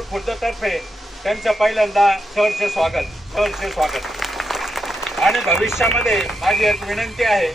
तर्फे त्यांचं पहिल्यांदा सहर्ष स्वागत सहर्ष स्वागत. आणि भविष्यामध्ये माझी एक विनंती आहे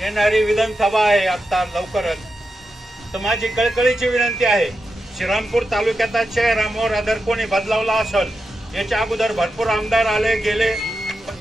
येणारी विधानसभा आहे आता लवकरच. तर माझी कळकळीची विनंती आहे श्रीरामपूर तालुक्याचा चेहरामोर आदर कोणी बदलावला असेल याच्या अगोदर भरपूर आमदार आले गेले.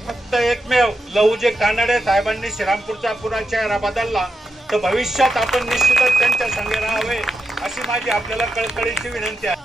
फक्त एकमेव लहूजे कानडे साहेबांनी श्रीरामपूरचा पुरा चेहरा बदलला. तर भविष्यात आपण निश्चितच त्यांच्या संगे राहावे अशी माझी आपल्याला कळकळीची विनंती आहे.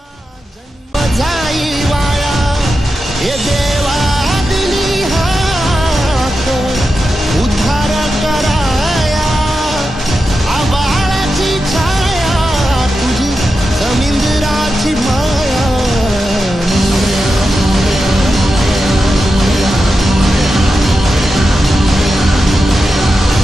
जाई वाया हे देवा दिली हात उद्धार कराया. आबाळाची छाया तुझी समिंद्राची माया.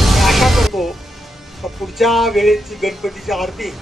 मी आशा करतो का पुढच्या वेळेची गणपतीची आरती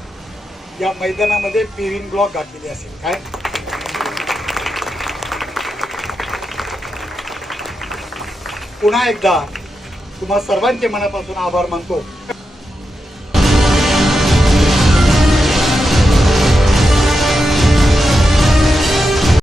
या मैदानामध्ये पेविंग ब्लॉक घातलेली असेल. काय? पुन्हा एकदा तुम्हा सर्वांचे मनापासून आभार मानतो.